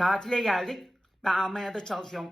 Tatile geldik. Ben Almanya'da çalışıyorum.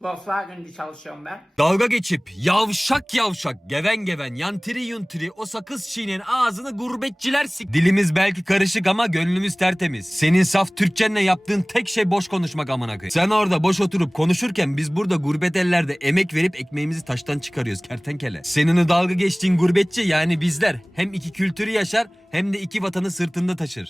Volkswagen'de çalışıyorum ben. Dalga geçip yavşak yavşak geven geven yantiri yuntiri o sakız çiğneyen ağzını gurbetçiler sik. Dilimiz belki karışık ama gönlümüz tertemiz. Senin saf Türkçenle yaptığın tek şey boş konuşmak amına koyayım. Sen orada boş oturup konuşurken biz burada gurbet ellerde emek verip ekmeğimizi taştan çıkarıyoruz kertenkele. Senin o dalga geçtiğin gurbetçi yani bizler hem iki kültürü yaşar hem de iki vatanı sırtında taşır.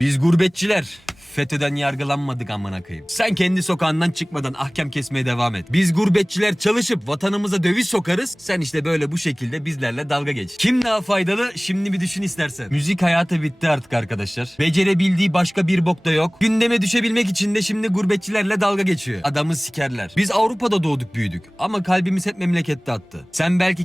Biz gurbetçiler FETÖ'den yargılanmadık amına koyayım. Sen kendi sokağından çıkmadan ahkam kesmeye devam et. Biz gurbetçiler çalışıp vatanımıza döviz sokarız. Sen işte böyle bu şekilde bizlerle dalga geç. Kim daha faydalı şimdi bir düşün istersen. Müzik hayatı bitti artık arkadaşlar. Becerebildiği başka bir bok da yok. Gündeme düşebilmek için de şimdi gurbetçilerle dalga geçiyor. Adamı sikerler. Biz Avrupa'da doğduk büyüdük ama kalbimiz hep memlekette attı. Sen belki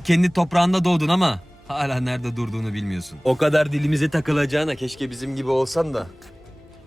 kendi toprağında doğdun ama hala nerede durduğunu bilmiyorsun. O kadar dilimize takılacağına keşke bizim gibi olsan da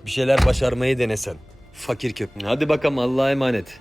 bir şeyler başarmayı denesen. Fakir köpek. Hadi bakalım Allah'a emanet.